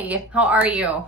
Hi, how are you?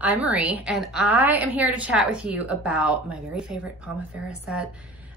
I'm Marie and I am here to chat with you about my very favorite Pomifera set.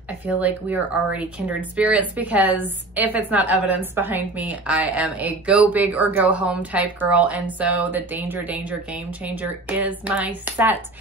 I feel like we are already kindred spirits because if it's not evidence behind me, I am a go big or go home type girl. And so the Danger Danger Game Changer is my set.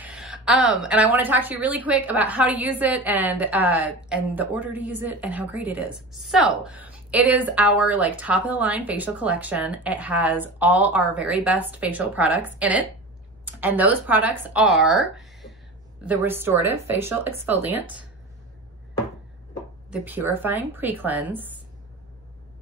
Um, and I want to talk to you really quick about how to use it and, uh, and the order to use it and how great it is. So it is our like top of the line facial collection. It has all our very best facial products in it. And those products are the Restorative Facial Exfoliant, the Purifying Pre-Cleanse,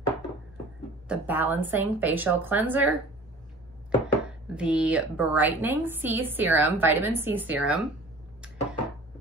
the Balancing Facial Cleanser, the Brightening C Serum, Vitamin C Serum,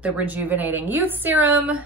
the Rejuvenating Youth Serum,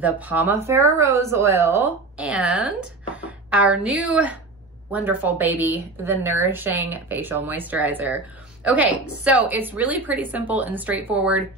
the Pomifera Rose Oil, and our new wonderful baby, the Nourishing Facial Moisturizer. Okay, so it's really pretty simple and straightforward.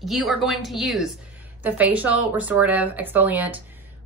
You are going to use the Facial Restorative Exfoliant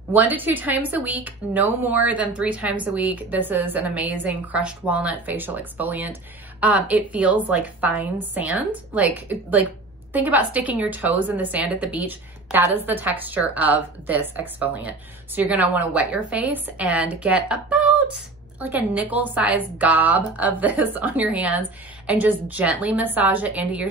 one to two times a week, no more than three times a week. This is an amazing crushed walnut facial exfoliant. Um, it feels like fine sand, like, like think about sticking your toes in the sand at the beach. That is the texture of this exfoliant. So you're gonna wanna wet your face and get about like a nickel sized gob of this on your hands and just gently massage it into your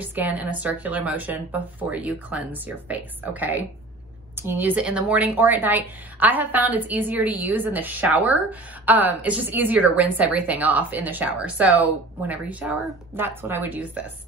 skin in a circular motion before you cleanse your face, okay? You can use it in the morning or at night. I have found it's easier to use in the shower. Um, it's just easier to rinse everything off in the shower. So whenever you shower, that's when I would use this.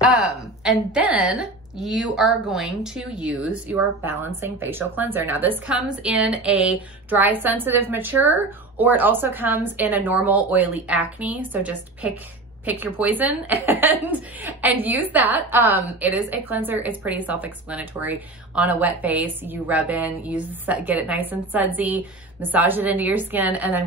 Um, and then you are going to use your balancing facial cleanser. Now this comes in a dry, sensitive, mature, or it also comes in a normal oily acne. So just pick pick your poison and and use that. Um, it is a cleanser. It's pretty self-explanatory. On a wet face, you rub in, use get it nice and sudsy, massage it into your skin, and then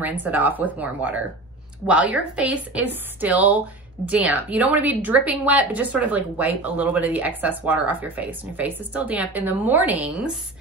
rinse it off with warm water. While your face is still damp. You don't want to be dripping wet, but just sort of like wipe a little bit of the excess water off your face. And your face is still damp. In the mornings,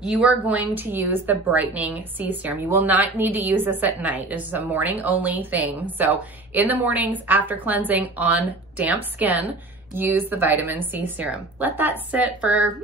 you are going to use the brightening C serum. You will not need to use this at night. This is a morning only thing. So in the mornings after cleansing on damp skin, use the vitamin C serum. Let that sit for,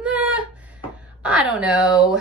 eh, I don't know,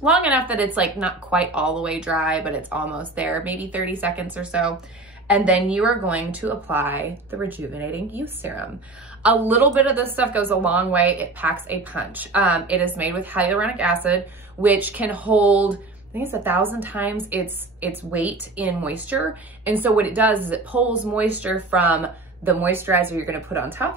long enough that it's like not quite all the way dry, but it's almost there, maybe 30 seconds or so. And then you are going to apply the Rejuvenating Youth Serum. A little bit of this stuff goes a long way. It packs a punch. Um, it is made with hyaluronic acid, which can hold I think it's a thousand times its its weight in moisture. And so what it does is it pulls moisture from the moisturizer you're gonna put on top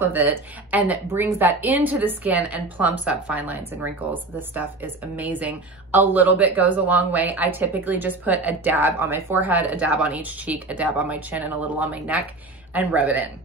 of it and brings that into the skin and plumps up fine lines and wrinkles. This stuff is amazing. A little bit goes a long way. I typically just put a dab on my forehead, a dab on each cheek, a dab on my chin, and a little on my neck and rub it in.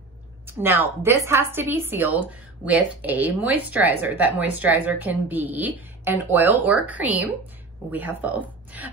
Now, this has to be sealed with a moisturizer. That moisturizer can be an oil or a cream. We have both.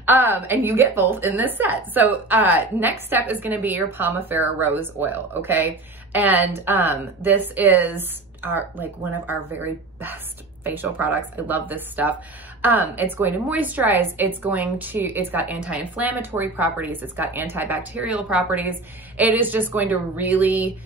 Um, and you get both in this set. So uh, next step is gonna be your Pomifera Rose Oil, okay? And um, this is our like one of our very best facial products. I love this stuff. Um, it's going to moisturize. It's going to, it's got anti-inflammatory properties. It's got antibacterial properties. It is just going to really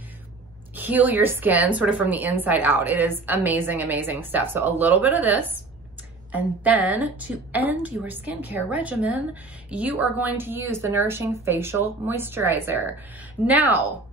heal your skin sort of from the inside out. It is amazing, amazing stuff. So a little bit of this, and then to end your skincare regimen, you are going to use the Nourishing Facial Moisturizer. Now,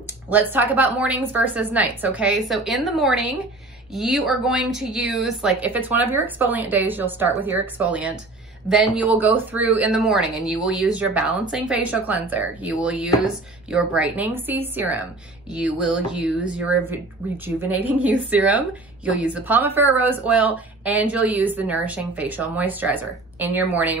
let's talk about mornings versus nights, okay? So in the morning, you are going to use, like if it's one of your exfoliant days, you'll start with your exfoliant. Then you will go through in the morning and you will use your balancing facial cleanser. You will use your brightening C serum. You will use your re rejuvenating youth serum. You'll use the Pomifera Rose Oil and you'll use the Nourishing Facial Moisturizer in your morning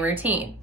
routine.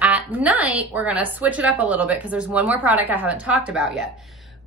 At night, we're gonna switch it up a little bit because there's one more product I haven't talked about yet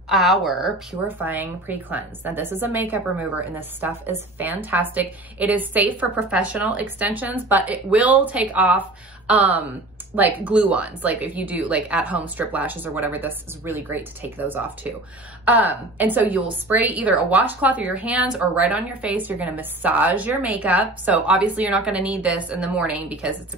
our Purifying Pre-Cleanse. Now this is a makeup remover and this stuff is fantastic. It is safe for professional extensions, but it will take off um, like glue-ons. Like if you do like at-home strip lashes or whatever, this is really great to take those off too. Um, and so you'll spray either a washcloth or your hands or right on your face. You're gonna massage your makeup. So obviously you're not gonna need this in the morning because it's a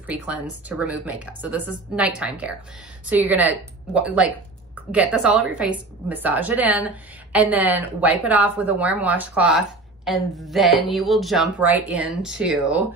pre-cleanse to remove makeup. So this is nighttime care. So you're gonna like get this all over your face, massage it in, and then wipe it off with a warm washcloth. And then you will jump right into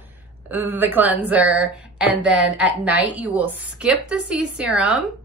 the cleanser. And then at night, you will skip the C serum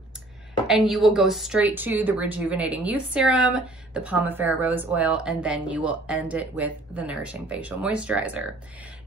and you will go straight to the Rejuvenating Youth Serum, the Pomifera Rose Oil, and then you will end it with the Nourishing Facial Moisturizer.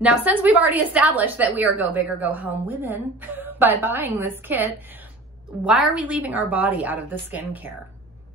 Now, since we've already established that we are go big or go home women by buying this kit, why are we leaving our body out of the skincare?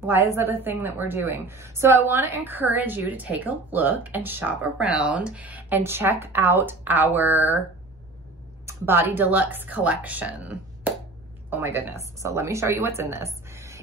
Why is that a thing that we're doing? So I wanna encourage you to take a look and shop around and check out our Body Deluxe collection. Oh my goodness. So let me show you what's in this.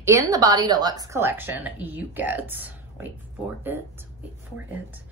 In the Body Deluxe collection, you get, wait for it, wait for it.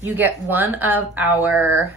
You get one of our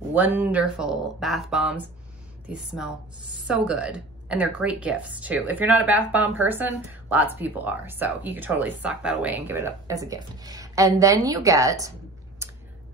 wonderful bath bombs. These smell so good and they're great gifts too. If you're not a bath bomb person, lots of people are. So you could totally sock that away and give it up as a gift. And then you get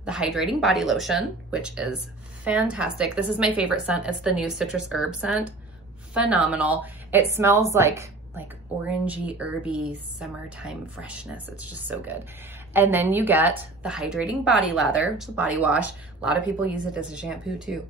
the hydrating body lotion, which is fantastic. This is my favorite scent. It's the new citrus herb scent. Phenomenal. It smells like like orangey, herby, summertime freshness. It's just so good. And then you get the hydrating body lather, which is a body wash. A lot of people use it as a shampoo too.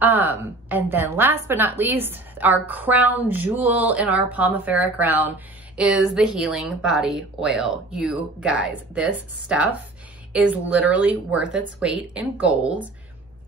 Um, and then last but not least, our crown jewel in our Pomifera crown is the Healing Body Oil. You guys, this stuff is literally worth its weight in gold.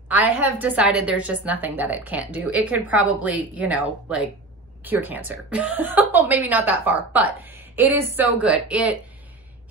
I have decided there's just nothing that it can't do. It could probably, you know, like cure cancer. well, maybe not that far, but it is so good. It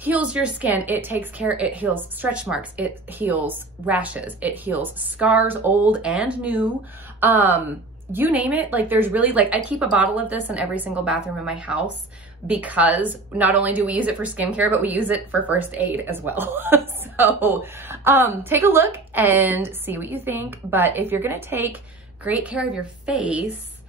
heals your skin. It takes care, it heals stretch marks. It heals rashes. It heals scars, old and new. Um, you name it. Like there's really like, I keep a bottle of this in every single bathroom in my house because not only do we use it for skincare, but we use it for first aid as well. so um, take a look and see what you think. But if you're gonna take great care of your face,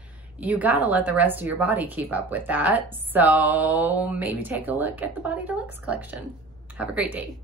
you gotta let the rest of your body keep up with that. So maybe take a look at the Body Deluxe collection. Have a great day.